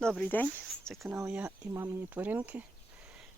Добрий день, це канал Я і мамині тваринки.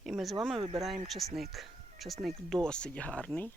І ми з вами вибираємо чесник. Чесник досить гарний.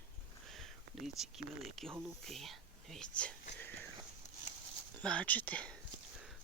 Дивіться, які великі голубки є. Дивіться. Бачите?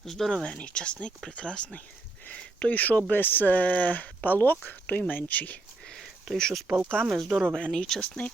Здоровений часник, прекрасний. Той, що без е, палок, той менший. Той, що з палками, здоровений часник.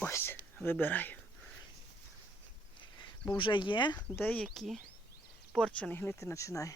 Ось, вибираю. Бо вже є деякі порчений гнити починає.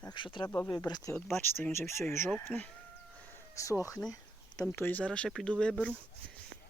Так що треба вибрати. От бачите, він вже все і жовкне, сохне. Там той зараз ще піду виберу.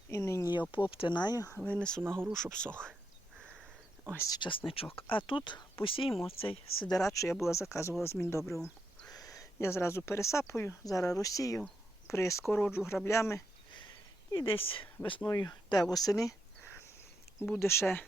І нині його пообтинаю, винесу на гору, щоб сох. Ось часничок. А тут посіємо цей сидерат, що я була заказувала з міндобривом. Я зразу пересапую, зараз розсію, прискороджу граблями. І десь весною, де восени, буде ще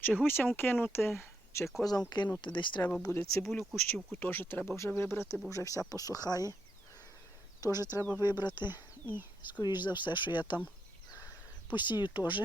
чи гусям кинути, чи козам кинути, десь треба буде цибулю кущівку теж треба вже вибрати, бо вже вся посухає. Теж треба вибрати. І, скоріш за все, що я там посію теж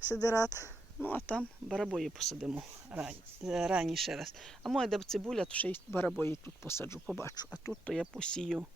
сидират. Ну, а там барабої посадимо раніше раз. А моя де б цибуля, то ще й барабої тут посаджу, побачу. А тут то я посію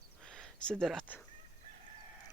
сидират.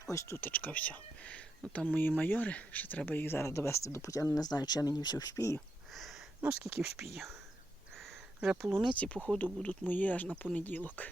Ось тутечка все. Ну там мої майори, ще треба їх зараз довести до пуття. Не знаю, чи я нині все вспію. Ну, скільки вспію. Вже полуниці, походу, будуть мої аж на понеділок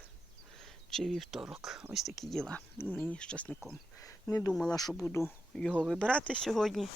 чи вівторок. Ось такі діла. Нині з часником. Не думала, що буду його вибирати сьогодні,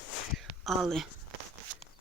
але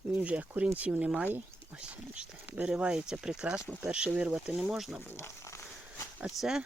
він вже корінців немає. Ось, бачите, виривається прекрасно. Перше вирвати не можна було. А це,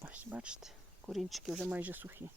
ось, бачите, корінчики вже майже сухі.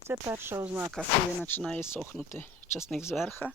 Це перша ознака, коли починає сохнути часник зверху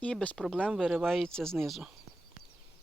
і без проблем виривається знизу.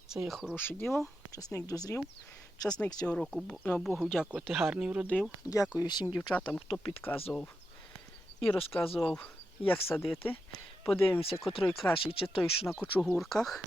Це є хороше діло. Часник дозрів. Часник цього року, Богу дякувати, гарний вродив. Дякую всім дівчатам, хто підказував і розказував, як садити. Подивимося, котрий кращий, чи той, що на кочугурках.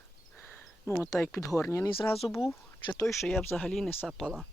Ну, так як підгорняний зразу був, чи той, що я взагалі не сапала,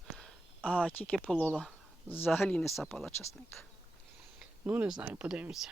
а тільки полола. Взагалі не сапала часник. Ну, не знаю, подивимося.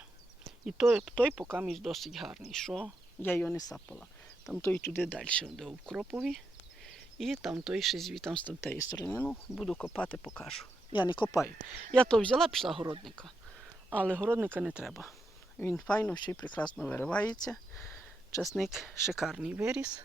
І той, той поки мій досить гарний, що я його не сапала. Там той туди далі, де в. І там той ще звітом з тієї сторони. Ну, буду копати, покажу. Я не копаю. Я то взяла, пішла городника, але городника не треба. Він файно, все і прекрасно виривається. Часник шикарний виріс.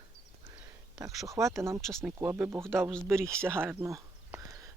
Так що хватить нам часнику, аби Бог дав зберігся гарно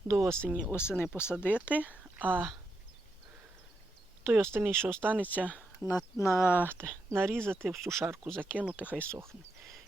до осені, осени посадити, а той останній, що останеться, на, на, нарізати в сушарку, закинути, хай сохне.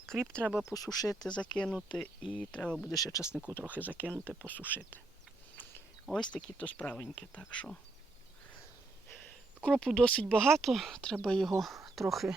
Кріп треба посушити, закинути, і треба буде ще часнику трохи закинути, посушити. Ось такі то справенькі. Так що кропу досить багато, треба його трохи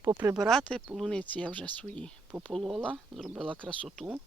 поприбирати. Полуниці я вже свої пополола, зробила красоту,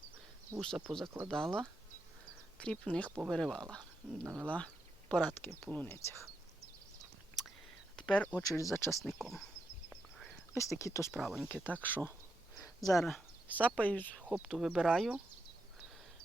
вуса позакладала, кріп в них повиривала, навела порадки в полуницях. Тепер очередь за часником. Ось такі то справоньки. Так що зараз сапаю, хопту вибираю,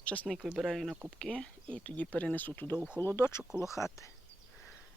часник вибираю на кубки і тоді перенесу туди у холодочок коло хати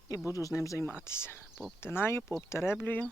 і буду з ним займатися. Пообтинаю, пообтереблюю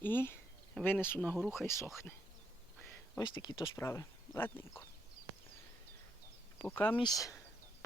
і винесу на гору, хай сохне. Ось такі то справи. Ладненько. Поки місь,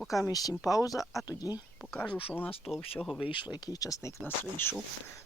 поки місь всім пауза, а тоді покажу, що у нас того всього вийшло, який часник у нас вийшов.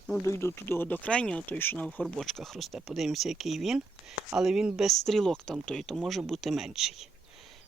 Ну, дойду туди до крайнього, той, що на горбочках росте. Подивимося, який він. Але він без стрілок там той, то може бути менший.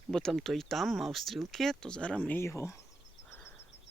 Бо там той там мав стрілки, то зараз ми його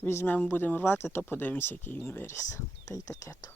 візьмемо, будемо рвати, то подивимося, який він виріс. Та й таке то.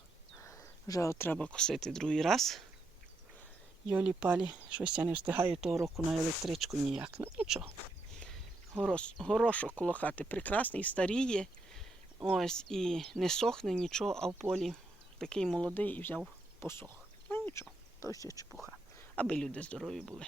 Вже от треба косити другий раз. Йолі палі, щось я не встигаю того року на електричку ніяк. Ну нічого. Горос, горошок коло хати прекрасний, старіє. Ось і не сохне нічого, а в полі такий молодий і взяв посох. Ну нічого, то все чепуха. Аби люди здорові були.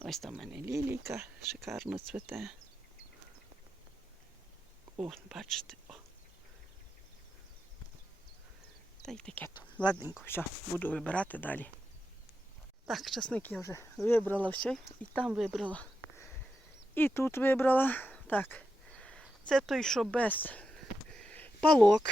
Ось там в мене лілійка шикарно цвете. О, бачите. О. Та й таке то. Ладненько, все, буду вибирати далі. Так, часник я вже вибрала все, і там вибрала. І тут вибрала. Так, це той, що без палок.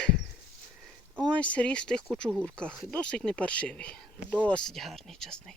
Ось ріс в тих кучугурках. Досить непаршивий. Досить гарний часник.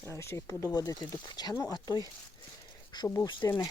Треба ще й подоводити до пуття. Ну, а той, що був з тими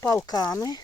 палками,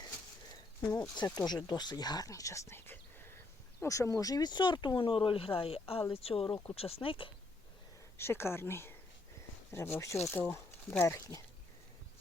ну, це теж досить гарний часник. Ну, ще може і від сорту воно роль грає, але цього року часник шикарний. Треба все того верхнє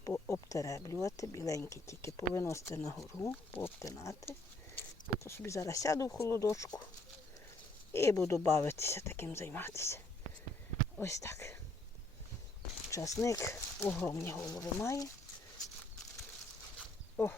пообтереблювати, біленькі тільки повиносити нагору, пообтинати. Ну, то собі зараз сяду в холодочку і буду бавитися таким займатися. Ось так. Часник огромні голови має. Ох,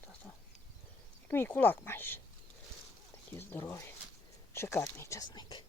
та-та. Як мій кулак майже. Такі здорові. Шикарний часник.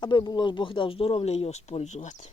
Аби було Бог дав здоров'я його спользувати.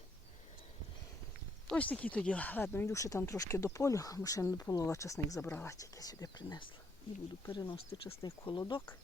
Ось такі то діла. Ладно, йду ще там трошки до полю, бо ще не полова часник забрала, тільки сюди принесла. І буду переносити часник в холодок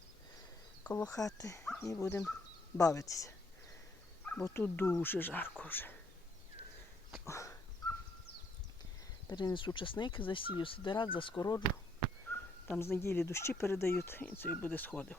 коло хати і будемо бавитися. Бо тут дуже жарко вже. Перенесу часник, засію сидират, заскороджу. Там з неділі дощі передають, і це і буде сходив.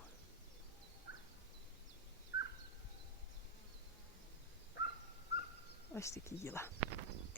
Ось такі діла.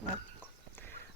Ладненько.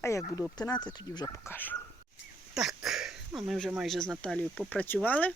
А як буду обтинати, тоді вже покажу. Так, ну ми вже майже з Наталією попрацювали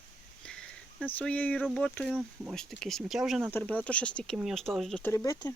над своєю роботою. Ось таке сміття вже натербила, то ще стільки мені залишилось дотеребити.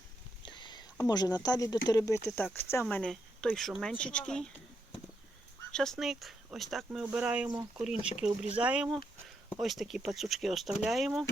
А може Наталі дотеребити. Так, це в мене той, що меншечкий часник. Ось так ми обираємо, корінчики обрізаємо. Ось такі пацючки оставляємо.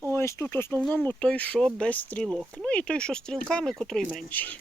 Ось тут в основному той, що без стрілок. Ну і той, що з стрілками, котрий менший.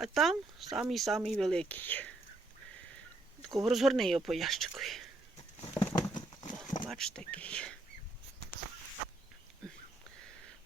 А там самий-самий великий. Тако розгорни його по ящику. О, бачите, який.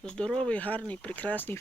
Здоровий, гарний, прекрасний.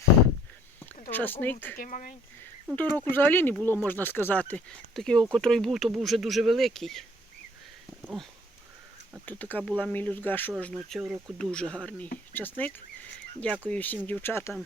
Часник. Ну, того року взагалі не було, можна сказати. Такий, котрий був, то був вже дуже великий. О, а тут така була мілюзга, що аж ну, цього року дуже гарний часник. Дякую всім дівчатам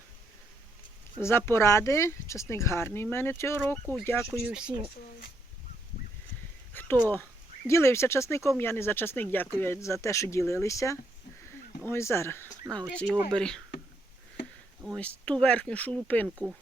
за поради. Часник гарний в мене цього року. Дякую всім, хто ділився часником. Я не за часник дякую, а за те, що ділилися. Ось зараз. На оці його бери. Ось ту верхню шелупинку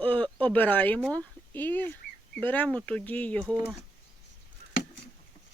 е, обираємо і беремо тоді його,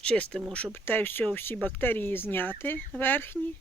чистимо, щоб те все, всі бактерії зняти верхні.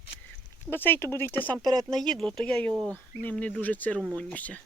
Бо цей то буде йти сам перед на їдло, то я його ним не дуже церемонюся.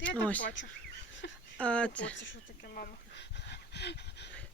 Та я Ось. так бачу. А це, це що таке, мама?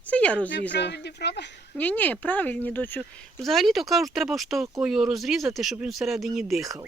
це я розрізала. Неправильні? Ні, ні, правильні до цього. Взагалі то кажуть, треба штокою розрізати, щоб він всередині дихав.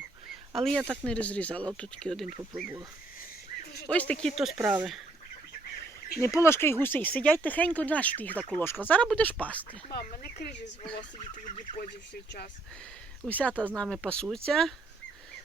Але я так не розрізала, от тут тільки один попробувала. Ось такі то справи. Не положкай гусей, сидять тихенько, знаєш, ти їх так ложка. Зараз будеш пасти. Мам, мене крижі з волосся від відіподів всій час. Усята з нами пасуться.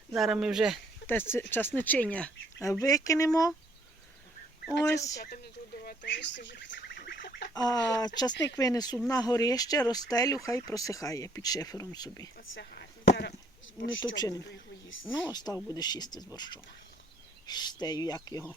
Зараз ми вже те часничиня викинемо. Ось. А часник винесу на горище, розстелю, хай просихає під шифером собі. Оце гарно. Зараз з Не борщом його їсти. Ну, остав будеш їсти з борщом. З тею, як його.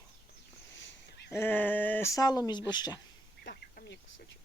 Е, салом із борщем. Так, а мені кусочок.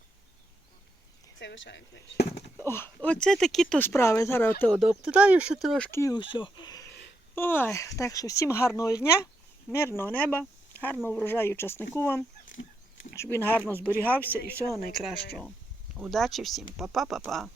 Це лишаємо, знаєш. О, оце такі то справи. Зараз ти обтидаю ще трошки і все. Ой, так що всім гарного дня, мирного неба, гарного врожаю часнику вам, щоб він гарно зберігався і всього найкращого. Удачі всім, па-па-па-па.